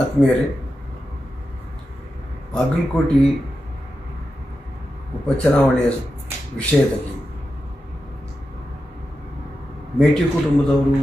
ಆತ್ಮೀಯರೇ, ಬಾಗಲಕೋಟೆ ಉಪಚುನಾವಣೆಯ ವಿಷಯದಲ್ಲಿ ಮೇಟಿ ಕುಟುಂಬದವರು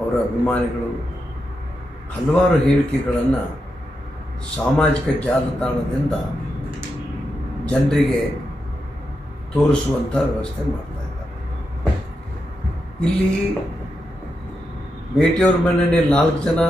ಅವರ ಅಭಿಮಾನಿಗಳು ಹಲವಾರು ಹೇಳಿಕೆಗಳನ್ನು ಸಾಮಾಜಿಕ ಜಾಲತಾಣದಿಂದ ಜನರಿಗೆ ತೋರಿಸುವಂಥ ವ್ಯವಸ್ಥೆ ಮಾಡ್ತಾ ಇದ್ದಾರೆ. ಇಲ್ಲಿ ಮೇಟಿಯವ್ರ ಮನೆಯಲ್ಲಿ ನಾಲ್ಕು ಜನ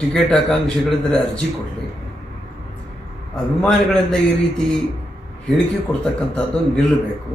ಟಿಕೆಟ್ ಆಕಾಂಕ್ಷಿಗಳಿದ್ದರೆ ಅರ್ಜಿ ಕೊಡಲಿ. ಅಭಿಮಾನಿಗಳಿಂದ ಈ ರೀತಿ ಹೇಳಿಕೆ ಕೊಡ್ತಕ್ಕಂಥದ್ದು ನಿಲ್ಲಬೇಕು.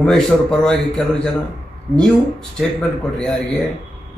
ಉಮೇಶ್ ಅವ್ರ ಪರವಾಗಿ ಕೆಲವು ಜನ, ನೀವು ಸ್ಟೇಟ್ಮೆಂಟ್ ಕೊಡ್ರಿ ಯಾರಿಗೆ?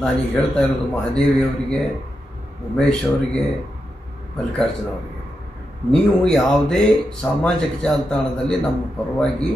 ನಾನೀಗ ಹೇಳ್ತಾ ಇರೋದು ಮಹಾದೇವಿ ಅವರಿಗೆ, ಉಮೇಶ್ ಅವರಿಗೆ, ಮಲ್ಲಿಕಾರ್ಜುನ ಅವರಿಗೆ. ನೀವು ಯಾವುದೇ ಸಾಮಾಜಿಕ ಜಾಲತಾಣದಲ್ಲಿ ನಮ್ಮ ಪರವಾಗಿ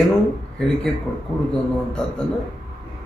ಏನು ಹೇಳಿಕೆ ಕೊಡ್ಕೂಡುದು ಅನ್ನುವಂಥದ್ದನ್ನು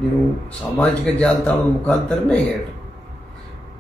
ನೀವು ಸಾಮಾಜಿಕ ಜಾಲತಾಣದ ಮುಖಾಂತರನೇ ಹೇಳ್ರಿ.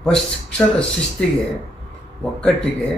ಪಕ್ಷದ ಶಿಸ್ತಿಗೆ ಒಕ್ಕಟ್ಟಿಗೆ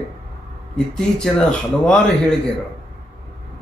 ಇತ್ತೀಚಿನ ಹಲವಾರು ಹೇಳಿಕೆಗಳು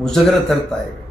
ಮುಜುಗರ ತರ್ತಾ ಇವೆ.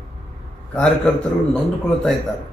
ಕಾರ್ಯಕರ್ತರು ನೊಂದುಕೊಳ್ತಾ ಇದ್ದಾರೆ.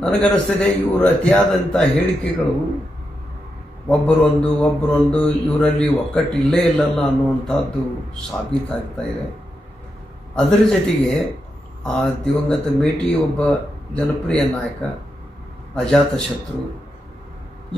ನನಗನ್ನಿಸ್ತಿದೆ, ಇವರ ಅತಿಯಾದಂಥ ಹೇಳಿಕೆಗಳು ಒಬ್ಬರೊಂದು ಒಬ್ಬರೊಂದು, ಇವರಲ್ಲಿ ಒಕ್ಕಟ್ಟು ಇಲ್ಲೇ ಇಲ್ಲಲ್ಲ ಅನ್ನುವಂಥದ್ದು ಸಾಬೀತಾಗ್ತಾ ಇದೆ. ಅದರ ಜೊತೆಗೆ ಆ ದಿವಂಗತ ಮೇಟಿ ಒಬ್ಬ ಜನಪ್ರಿಯ ನಾಯಕ ಅಜಾತ ಶತ್ರು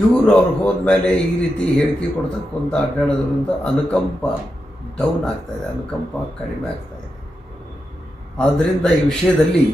ಇವರು ಅವ್ರು ಹೋದ್ಮೇಲೆ ಈ ರೀತಿ ಹೇಳಿಕೆ ಕೊಡ್ತಕ್ಕಂಥ ಅಡ್ಡಾಡೋದ್ರಿಂದ ಅನುಕಂಪ ಡೌನ್ ಆಗ್ತಾ ಇದೆ, ಅನುಕಂಪ ಕಡಿಮೆ ಆಗ್ತಾ ಇದೆ. ಆದ್ದರಿಂದ ಈ ವಿಷಯದಲ್ಲಿ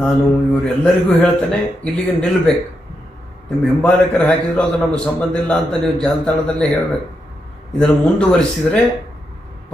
ನಾನು ಇವರೆಲ್ಲರಿಗೂ ಹೇಳ್ತೇನೆ, ಇಲ್ಲಿಗೆ ನಿಲ್ಲಬೇಕು ನಿಮ್ಮ ಹಿಂಬಾಲಕರು ಹಾಕಿದ್ರು ಅದು ನಮಗೆ ಸಂಬಂಧ ಇಲ್ಲ ಅಂತ ನೀವು ಜಾಲತಾಣದಲ್ಲೇ ಹೇಳಬೇಕು. ಇದನ್ನು ಮುಂದುವರಿಸಿದರೆ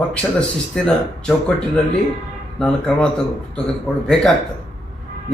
ಪಕ್ಷದ ಶಿಸ್ತಿನ ಚೌಕಟ್ಟಿನಲ್ಲಿ ನಾನು ಕ್ರಮ ತೆಗೆ ತೆಗೆದುಕೊಳ್ಬೇಕಾಗ್ತದೆ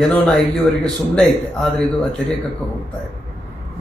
ಏನೋ ನಾ ಇಲ್ಲಿವರೆಗೆ ಸುಮ್ಮನೆ ಇದ್ದೆ, ಆದರೆ ಇದು ಅತಿರೇಕಕ್ಕೆ ಹೋಗ್ತಾ ಇದೆ.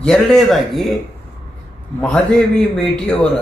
ಎರಡನೇದಾಗಿ ಮಹಾದೇವಿ ಮೇಟಿಯವರ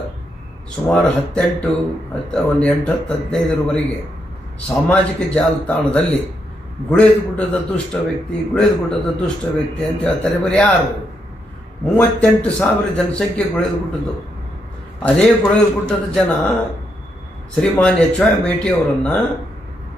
ಸುಮಾರು ಹತ್ತೆಂಟು, ಹತ್ತು, ಒಂದು ಎಂಟು, ಹತ್ತು, ಹದಿನೈದರವರೆಗೆ ಸಾಮಾಜಿಕ ಜಾಲತಾಣದಲ್ಲಿ ಗುಳೇದುಗುಡ್ಡದ ದುಷ್ಟ ವ್ಯಕ್ತಿ ಗುಳೇದುಗುಡ್ಡದ ದುಷ್ಟ ವ್ಯಕ್ತಿ ಅಂತ ಹೇಳ್ತಾರೆ. ಬರೀ ಯಾರು? ಮೂವತ್ತೆಂಟು ಸಾವಿರ ಜನಸಂಖ್ಯೆ ಗುಳೇದುಗುಡ್ಡದ್ದು ಅದೇ ಗುಳೇದುಗುಡ್ಡದ ಜನ ಶ್ರೀಮಾನ್ ಎಚ್ ವೈ ಮೇಟಿಯವರನ್ನು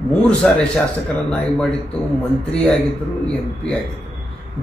ಮೂರು ಸಾರಿ ಶಾಸಕರನ್ನಾಗಿ ಮಾಡಿತ್ತು, ಮಂತ್ರಿಯಾಗಿದ್ದರು, ಎಂ ಪಿ ಆಗಿದ್ದರು.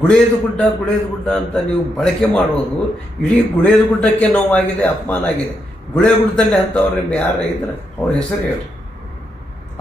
ಗುಳೇದ ಗುಡ್ಡ, ಗುಳೇದು ಗುಡ್ಡ ಅಂತ ನೀವು ಬಳಕೆ ಮಾಡೋದು ಇಡೀ ಗುಳೇದು ಗುಡ್ಡಕ್ಕೆ ನೋವಾಗಿದೆ, ಅಪಮಾನ ಆಗಿದೆ. ಗುಳೆ ಗುಡ್ಡದಲ್ಲಿ ಅಂಥವ್ರು ಯಾರು ಇದ್ರೆ ಅವ್ರ ಹೆಸರು ಹೇಳಿ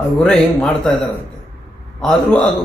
ಅವರೇ ಹಿಂಗೆ ಮಾಡ್ತಾ ಇದ್ದಾರಂತೆ. ಆದರೂ ಅದು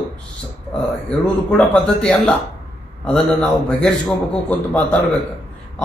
ಹೇಳುವುದು ಕೂಡ ಪದ್ಧತಿ ಅಲ್ಲ. ಅದನ್ನು ನಾವು ಬಗೆಹರಿಸ್ಕೋಬೇಕು, ಕುಂತು ಮಾತಾಡಬೇಕು.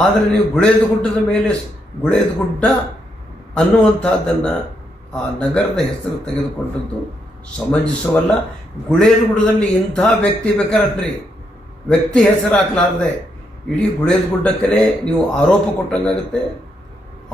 ಆದರೆ ನೀವು ಗುಳೇದು ಗುಡ್ಡದ ಮೇಲೆ ಗುಳೇದ ಗುಡ್ಡ ಅನ್ನುವಂಥದ್ದನ್ನು ಆ ನಗರದ ಹೆಸರು ತೆಗೆದುಕೊಂಡದ್ದು ಸಮಂಜಿಸುವಲ್ಲ. ಗುಳೇದು ಗುಡ್ಡದಲ್ಲಿ ಇಂಥ ವ್ಯಕ್ತಿ ಬೇಕಾರಟ್ರಿ ವ್ಯಕ್ತಿ ಹೆಸರು ಹಾಕ್ಲಾರ್ದೆ ಇಡೀ ಗುಳೇದ ಗುಡ್ಡಕ್ಕೇ ನೀವು ಆರೋಪ ಕೊಟ್ಟಂಗಾಗುತ್ತೆ,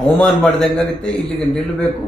ಅವಮಾನ ಮಾಡಿದಂಗಾಗುತ್ತೆ, ಇಲ್ಲಿಗೆ ನಿಲ್ಲಬೇಕು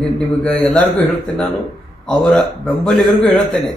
ನಿಮಗೆ ಎಲ್ಲರಿಗೂ ಹೇಳ್ತೀನಿ ನಾನು, ಅವರ ಬೆಂಬಲಿಗರಿಗೂ ಹೇಳ್ತೇನೆ.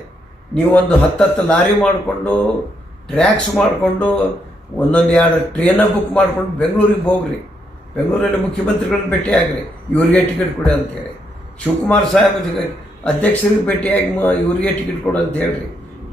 ನೀವೊಂದು ಹತ್ತತ್ತು ಲಾರಿ ಮಾಡಿಕೊಂಡು, ಟ್ರ್ಯಾಕ್ಸ್ ಮಾಡಿಕೊಂಡು, ಒಂದೊಂದು ಎರಡು ಟ್ರೈನ ಬುಕ್ ಮಾಡಿಕೊಂಡು ಬೆಂಗಳೂರಿಗೆ ಹೋಗ್ರಿ. ಬೆಂಗಳೂರಲ್ಲಿ ಮುಖ್ಯಮಂತ್ರಿಗಳನ್ನ ಭೇಟಿಯಾಗ್ರಿ. ಇವರಿಗೆ ಟಿಕೆಟ್ ಕೊಡಿ ಅಂತೇಳಿ ಶಿವಕುಮಾರ್ ಸಾಹೇಬ್ ಅಧ್ಯಕ್ಷರಿಗೆ ಭೇಟಿಯಾಗಿ ಇವ್ರಿಗೆ ಟಿಕೆಟ್ ಕೊಡು ಅಂತ ಹೇಳ್ರಿ.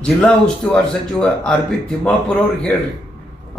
ಜಿಲ್ಲಾ ಉಸ್ತುವಾರಿ ಸಚಿವ ಆರ್ ಪಿ ತಿಮ್ಮಾಪುರ ಅವ್ರಿಗೆ ಹೇಳ್ರಿ.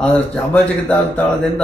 ಆದರೆ ಸಾಮಾಜಿಕ ತಾಳದಿಂದ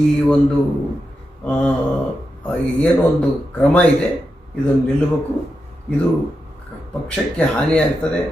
ಈ ಒಂದು ಏನು ಒಂದು ಕ್ರಮ ಇದೆ, ಇದನ್ನು ನಿಲ್ಲಬೇಕು. ಇದು ಪಕ್ಷಕ್ಕೆ ಹಾನಿಯಾಗ್ತದೆ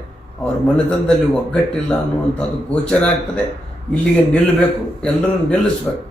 ಅವರ ಮನೆತನದಲ್ಲಿ ಒಗ್ಗಟ್ಟಿಲ್ಲ ಅನ್ನುವಂಥದ್ದು ಗೋಚರ ಆಗ್ತದೆ. ಇಲ್ಲಿಗೆ ನಿಲ್ಲಬೇಕು, ಎಲ್ಲರೂ ನಿಲ್ಲಿಸ್ಬೇಕು.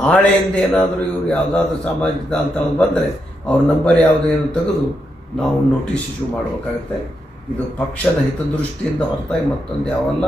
ನಾಳೆಯಿಂದ ಏನಾದರೂ ಇವರು ಯಾವುದಾದ್ರೂ ಸಾಮಾಜಿಕ ಅಂತ ಬಂದರೆ ಅವ್ರ ನಂಬರ್ ಯಾವುದೇನು ತೆಗೆದು ನಾವು ನೋಟಿಸ್ ಇಶ್ಯೂ ಮಾಡಬೇಕಾಗುತ್ತೆ. ಇದು ಪಕ್ಷದ ಹಿತದೃಷ್ಟಿಯಿಂದ ಹೊರತಾಗಿ ಮತ್ತೊಂದು ಯಾವಲ್ಲ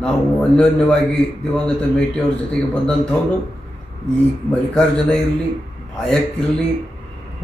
ನಾವು ಅನ್ಯೋನ್ಯವಾಗಿ ದಿವಂಗತ ಮೇಟಿಯವ್ರ ಜೊತೆಗೆ ಬಂದಂಥವನು ಈ ಮಲ್ಲಿಕಾರ್ಜುನ ಇರಲಿ, ಬಾಯಕ್ ಇರಲಿ,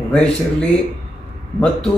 ಉಮೇಶ್ ಇರಲಿ ಮತ್ತು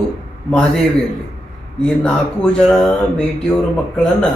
ಮಹಾದೇವಿ ಇರಲಿ. ಈ ನಾಲ್ಕು ಜನ ಮೇಟಿಯವರ ಮಕ್ಕಳನ್ನು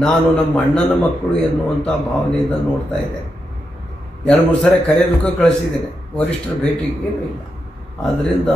ನಾನು ನಮ್ಮ ಅಣ್ಣನ ಮಕ್ಕಳು ಎನ್ನುವಂಥ ಭಾವನೆಯಿಂದ ನೋಡ್ತಾ ಇದ್ದೆ. ಎರಡು ಮೂರು ಸಾರಿ ಕರೆಯೋದಕ್ಕೂ ಕಳಿಸಿದ್ದೇನೆ. ವರಿಷ್ಠರ ಭೇಟಿ ಏನೂ ಇಲ್ಲ. ಆದ್ದರಿಂದ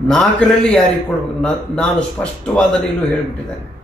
ನಾಲ್ಕರಲ್ಲಿ ಯಾರಿಗೆ ಕೊಡಬೇಕು? ನಾನು ಸ್ಪಷ್ಟವಾದ ನಿಲುವು ಹೇಳಿಬಿಟ್ಟಿದ್ದೇನೆ.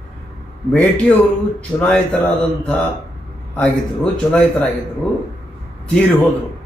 ಮೇಟಿಯವರು ಚುನಾಯಿತರಾದಂಥ ಆಗಿದ್ದರು, ಚುನಾಯಿತರಾಗಿದ್ದರು, ತೀರಿ ಹೋದರು.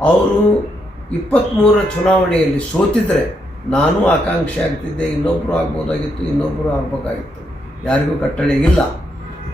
ಅವರು ಇಪ್ಪತ್ತ್ಮೂರರ ಚುನಾವಣೆಯಲ್ಲಿ ಸೋತಿದ್ರೆ ನಾನು ಆಕಾಂಕ್ಷೆ ಆಗ್ತಿದ್ದೆ ಇನ್ನೊಬ್ಬರು ಆಗ್ಬೋದಾಗಿತ್ತು ಇನ್ನೊಬ್ಬರು ಆಗಬೇಕಾಗಿತ್ತು. ಯಾರಿಗೂ ಕಟ್ಟಳೆ ಇಲ್ಲ.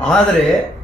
ಆದರೆ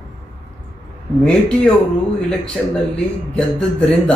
ಮೇಟಿಯವರು ಇಲೆಕ್ಷನ್ನಲ್ಲಿ ಗೆದ್ದದ್ರಿಂದ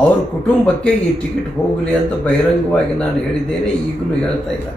ಅವ್ರ ಕುಟುಂಬಕ್ಕೆ ಈ ಟಿಕೆಟ್ ಹೋಗಲಿ ಅಂತ ಬಹಿರಂಗವಾಗಿ ನಾನು ಹೇಳಿದ್ದೇನೆ, ಈಗಲೂ ಹೇಳ್ತಾ ಇಲ್ಲ.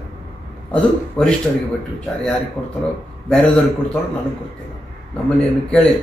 ಅದು ವರಿಷ್ಠರಿಗೆ ಬಿಟ್ಟು ವಿಚಾರ. ಯಾರಿಗೆ ಕೊಡ್ತಾರೋ, ಬೇರೆದವ್ರಿಗೆ ಕೊಡ್ತಾರೋ ನನಗೆ ಕೊಡ್ತೀನಿ ನಮ್ಮನ್ನೇನು ಕೇಳಿ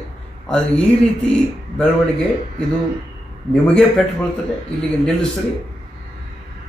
ಆದರೆ ಈ ರೀತಿ ಬೆಳವಣಿಗೆ, ಇದು ನಿಮಗೇ ಪೆಟ್ಟು ಬೀಳ್ತದೆ, ಇಲ್ಲಿಗೆ ನಿಲ್ಲಿಸ್ರಿ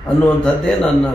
ಅನ್ನುವಂಥದ್ದೇ ನನ್ನ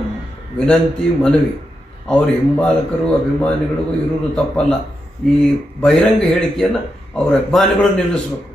ವಿನಂತಿ, ಮನವಿ. ಅವರ ಹಿಂಬಾಲಕರು, ಅಭಿಮಾನಿಗಳಿಗೂ ಇರುವುದು ತಪ್ಪಲ್ಲ. ಈ ಬಹಿರಂಗ ಹೇಳಿಕೆಯನ್ನು ಅವರ ಅಭಿಮಾನಿಗಳು ನಿಲ್ಲಿಸಬೇಕು.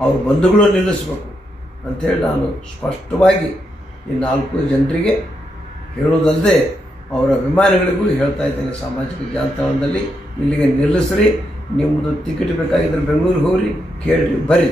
ಅವ್ರ ಬಂಧುಗಳು ನಿಲ್ಲಿಸಬೇಕು. ಅಂಥೇಳಿ ನಾನು ಸ್ಪಷ್ಟವಾಗಿ ಈ ನಾಲ್ಕು ಜನರಿಗೆ ಹೇಳೋದಲ್ಲದೆ ಅವರ ಅಭಿಮಾನಿಗಳಿಗೂ ಹೇಳ್ತಾ ಇದ್ದೇನೆ ಸಾಮಾಜಿಕ ಜಾಲತಾಣದಲ್ಲಿ. ಇಲ್ಲಿಗೆ ನಿಲ್ಲಿಸ್ರಿ ನಿಮ್ಮದು ಟಿಕೆಟ್ ಬೇಕಾಗಿದ್ದರೆ ಬೆಂಗಳೂರಿಗೆ ಹೋಗ್ರಿ, ಕೇಳ್ರಿ ಬರ್ರಿ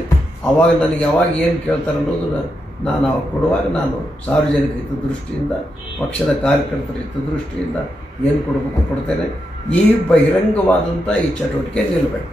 ಆವಾಗ ನನಗೆ ಯಾವಾಗ ಏನು ಕೇಳ್ತಾರೆ ಅನ್ನೋದನ್ನ ನಾನು ಕೊಡುವಾಗ ನಾನು ಸಾರ್ವಜನಿಕ ಹಿತದೃಷ್ಟಿಯಿಂದ, ಪಕ್ಷದ ಕಾರ್ಯಕರ್ತರ ಹಿತದೃಷ್ಟಿಯಿಂದ ಏನು ಕೊಡಬೇಕು ಕೊಡ್ತೇನೆ. ಈ ಬಹಿರಂಗವಾದಂಥ ಈ ಚಟುವಟಿಕೆ ನಿಲ್ಲಬೇಕು.